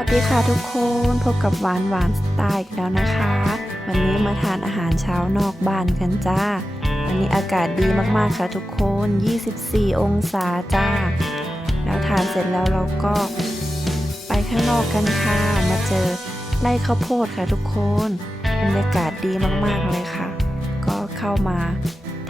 วัสดีค่ะทุกคนพบกับหวานหวานสไตล์อีกแล้วนะคะ วันนี้มาทานอาหารเช้านอกบ้านกันจ้า วันนี้อากาศดีมากๆค่ะทุกคน 24 องศาจ้า แล้วทานเสร็จแล้วเราก็ไปข้างนอกกันค่ะ มาเจอไร่ข้าวโพดค่ะทุกคนบรรยากาศดีมากๆเลยค่ะ ก็เข้ามา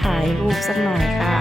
ถ่ายรูปสักหน่อยค่ะ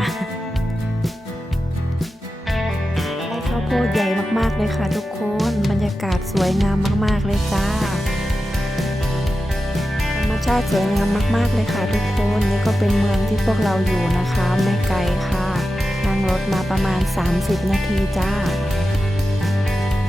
าวโพดใหญ่มากๆเลยค่ะทุกคน บรรยากาศสวยงามมากๆเลยจ้า ธรรมชาติสวยงามมากๆเลยค่ะทุกคนนี่ก็เป็นเมืองที่พวกเราอยู่นะคะ ไม่ไกลค่ะนั่งรถมาประมาณ 30 นาทีจ้า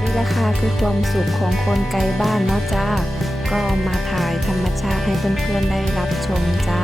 นี่แหละค่ะคือความสุขของคนไกลบ้านเนาะจ้า ก็มาถ่ายธรรมชาติให้เพื่อนๆได้รับชมจ้า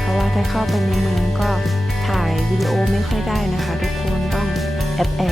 เพราะว่าถ้าเข้าไปในเมืองก็ถ่ายวิดีโอไม่ค่อยได้นะคะ ทุกคนต้องแอบแอบ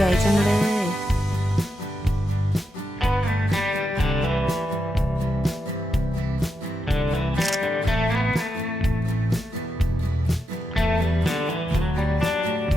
ใหญ่จังเลย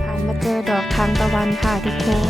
ผ่านมาเจอดอกทานตะวันค่ะทุกคน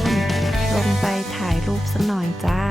ลงไปถ่ายรูปสักหน่อยจ้า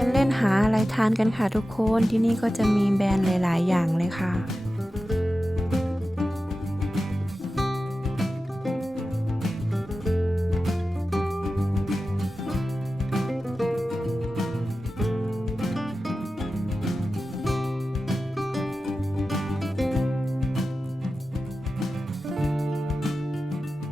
ดินเล่นหาอะไรทานกันค่ะทุกคนที่นี่ก็จะมีแบรนด์หลาย ๆ อย่างเลยค่ะ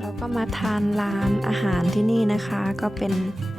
เราก็มาทานร้านอาหารที่นี่นะคะ ก็เป็น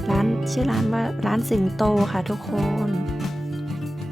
ร้านชื่อร้านว่าร้านสิงโตค่ะทุกคน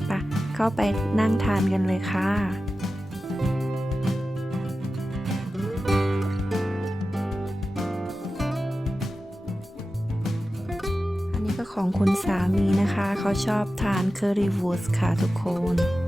ไปะเข้าไปนั่งทานกันเลยค่ะอันนี้ก็ของคุณสามีนะคะ เขาชอบทานเคอรี่วูสค่ะทุกคน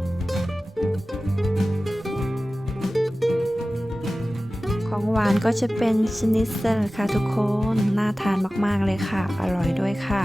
ของหวานก็จะเป็นชนิดเซอร์ค่ะทุกคน น่าทานมากๆเลยค่ะ อร่อยด้วยค่ะ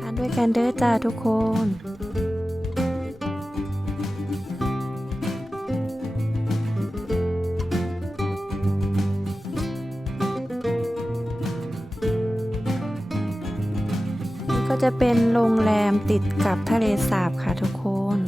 ทานด้วยกันเด้อจ้าทุกคนนี่ก็จะเป็นโรงแรมติดกับทะเลสาบค่ะทุกคน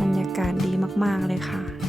บรรยากาศดีมาก ๆ เลยค่ะ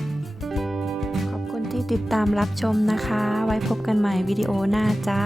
ที่ติดตามรับชมนะคะ ไว้พบกันใหม่วิดีโอหน้าจ้า